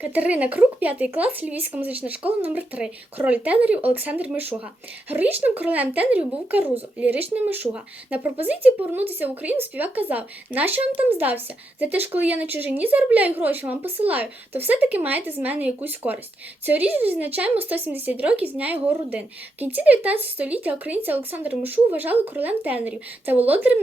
Катерина Крук, п'ятий клас, Львівська музична школа номер 3 Король тенорів Олександр Мишуга. Героїчним королем тенорів був Карузо, ліричний Мишуга. На пропозиції повернутися в Україну співак казав: нащо вам там здався? За те ж, коли я на чужині заробляю гроші, вам посилаю, то все-таки маєте з мене якусь користь. Цьогоріч відзначаємо 170 років з дня його родин. В кінці 19 століття українця Олександр Мишугу вважали королем тенорів та володарем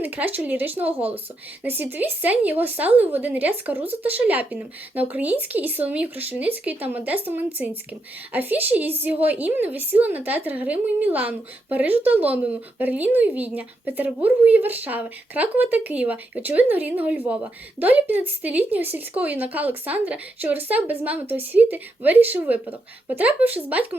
найкращого ліричного голосу. На світовій сцені його ставили в один ряд з Карузо та Шаляпіним, на українській і Крушельницькою та Модестом Менцинським. Афіші із його іменем висіли на театрах Риму і Мілану, Парижу та Лондону, Берліну і Відня, Петербургу і Варшави, Кракова та Києва і, очевидно, рідного Львова. Долю 15-літнього сільського юнака Олександра, що виростав без мами та освіти, вирішив випадок. Потрапивши з батьком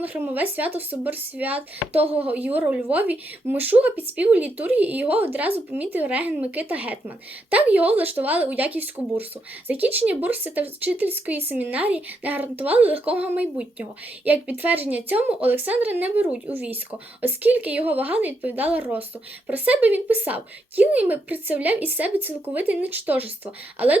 на храмове свято в собор святого Юра у Львові, Мишуга підспівав літургії і його одразу помітив реген Микита Гетман. Так його влаштували у Яківську бурсу. Закінчення бурси та вчительської семінарії не гарантували легкого майбутнього. Як підтвердження цьому Олександра не беруть у військо, оскільки його вага не відповідала росту. Про себе він писав: тіло представляв із себе цілковите ничтожество, але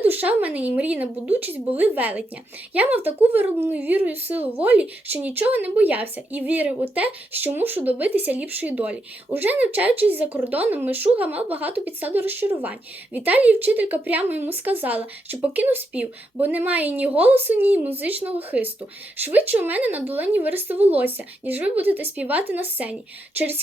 душа в мене і мрії на будучість були велетня. Я мав таку вироблену вірою силу волі, що нічого не боявся, і вірив у те, що мушу добитися ліпшої долі. Уже навчаючись за кордоном, Мишуга мав багато підстав до розчарувань. В вчителька прямо йому сказала, що покинув спів, бо немає ні голосу, ні музичного хисту. Швидше у мене на долоні виросте волосся, ніж ви будете співати на сцені. Через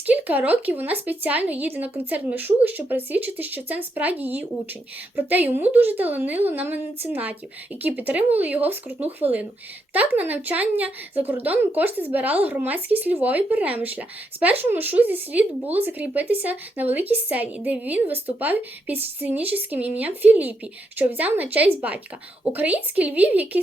кілька років вона спеціально їде на концерт Мишуги, щоб просвідчити, що це насправді її учень. Проте йому дуже таланило на меценатів, які підтримували його в скрутну хвилину. Так на навчання за кордоном кошти збирала громадськість Львова Перемишля. Спершу Мишузі слід було закріпитися на великій сцені, де він виступав під сценічним ім'ям Філіпі, що взяв на честь батька. Український Львів, який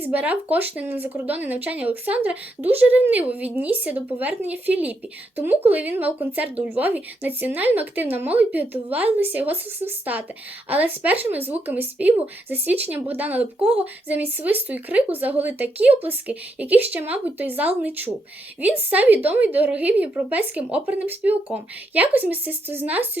збирав кошти на закордонне навчання Олександра, дуже ревниво віднісся до повернення Філіпі. Тому, коли він мав концерт у Львові, національно активна молодь підготувалася його свистати. Але з першими звуками співу, за свідченням Богдана Липкого, замість свисту і крику загули такі оплески, яких ще, мабуть, той зал не чув. Він став відомий дорогим європейським оперним співаком. Якось мистецтвознавцю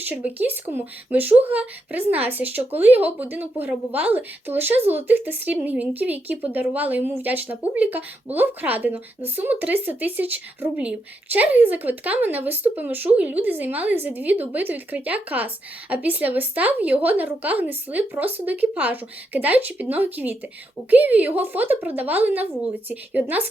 Щербаківському Мишуга признався, що коли його будинок пограбували, то лише золотих та срібних вінків, які подарувала йому вдячна публіка, було вкрадено на суму 300 тисяч рублів. Черги за квитками на виступи Мишуги люди займали за дві доби до відкриття кас, а після вистав його на руках несли просто до екіпажу, кидаючи під ноги квіти. У Києві його фото продавали на вулиці, і одна з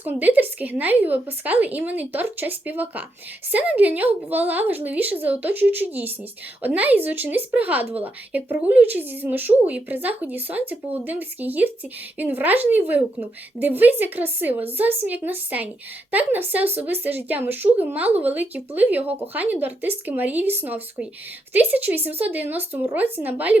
кондитерських навіть випускали іменний торт честь співака. Сцена для нього була важливіша за оточуючу дійсність. Одна із учениць пригадувала, як прогулюючись із Мишугою при заході сонця по Володимирській гірці, він вражений вигукнув: Дивись, як красиво, зовсім як на сцені. Так на все особисте життя Мишуги мало великий вплив його кохання до артистки Марії Вісновської. В 1890 році на балі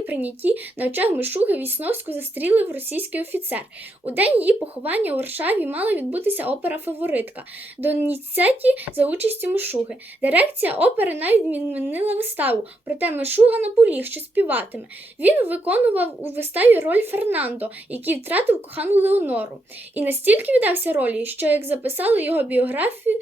прийнятті на очах Мишуги Вісновську застрілив російський офіцер. У день її поховання у Варшаві мала відбутися опера Фаворитка Доніцеті за участю Мишуги. Дирекція опери навіть відмінила виставу, проте Мишуга наполіг, що співатиме. Він виконував у виставі роль Фернандо, який втратив кохану Леонору. І настільки віддався ролі, що, як записали його біографію,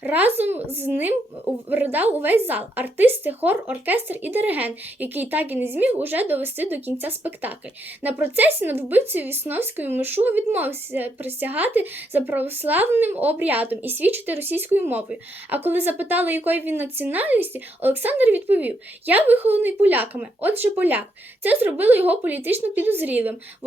разом з ним ридав увесь зал артисти, хор, оркестр і диригент, який так і не зміг уже довести до кінця спектакль. На процесі над вбивцею Вісновською Мишуга відмовився присягати за православним обрядом і свідчити російською мовою. А коли запитали, якої він національності, Олександр відповів: Я вихований поляками, отже, поляк. Це зробило його політично підозрілим в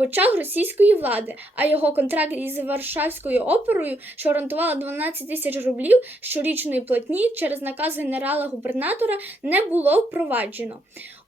очах російської влади, а його контракт із Варшавською оперою, що гарантувала 12 тисяч рублів щорічної платні через наказ генерала-губернатора, не було впроваджено.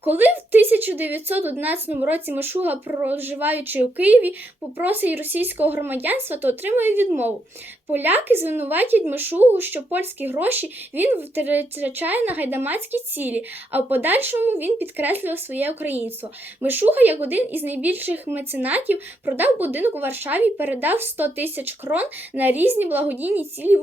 Коли в 1911 році Мишуга, проживаючи у Києві, попросить російського громадянства, то отримує відмову. Поляки звинуватять Мишугу, що польські гроші він витрачає на гайдамацькі цілі, а в подальшому він підкреслював своє українство. Мишуга, як один із найбільших меценатів, продав будинок у Варшаві, передав 100 тисяч крон на різні благодійні цілі в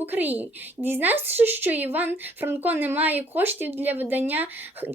Україні. Дізнавшись, що Іван Франко не має коштів для видання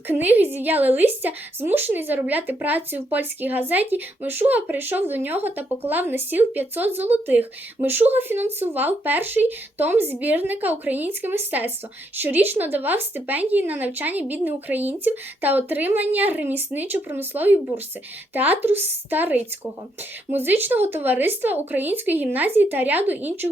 книги, зів'яли листя. Листя, змушений заробляти працю в польській газеті, Мишуга прийшов до нього та поклав на сіл 500 золотих. Мишуга фінансував перший том збірника Українське мистецтво, щорічно давав стипендії на навчання бідних українців та отримання ремісничо-промислової бурси, театру Старицького, музичного товариства Української гімназії та ряду інших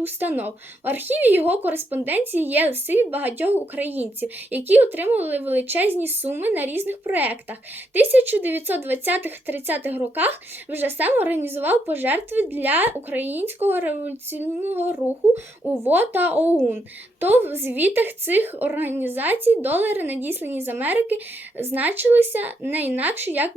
установ. В архіві його кореспонденції є листи багатьох українців, які отримували величезні суми на різних проєктах. В 1920-30-х роках вже сам організував пожертви для українського революційного руху УВО та ОУН. То в звітах цих організацій долари, надіслані з Америки, значилися не інакше як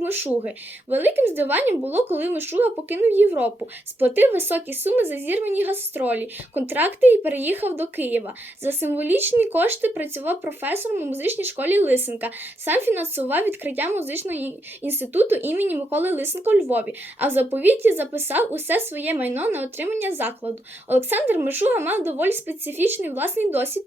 мишуги. Великим здивуванням було, коли Мишуга покинув Європу, сплатив високі суми за зірвані гастролі, контракти і переїхав до Києва. За символічні кошти працював професором у музичній школі Лисенка. Сам фінансував відкриття музичного інституту імені Миколи Лисенка у Львові, а в заповіті записав усе своє майно на отримання закладу. Олександр Мишуга мав доволі специфічний власний досвід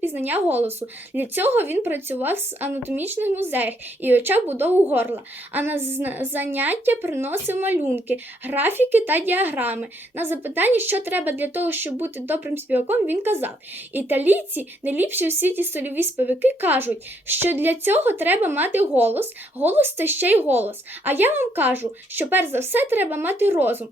пізнання голосу. Для цього він працював в анатомічних музеях і вивчав будову горла, а на заняття приносив малюнки, графіки та діаграми. На запитання, що треба для того, щоб бути добрим співаком, він казав: Італійці, найліпші у світі сольові співаки, кажуть, що для цього треба мати голос, голос це ще й голос. А я вам кажу, що перш за все треба мати розум,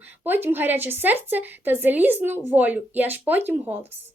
потім гаряче серце та залізну волю, і аж потім голос.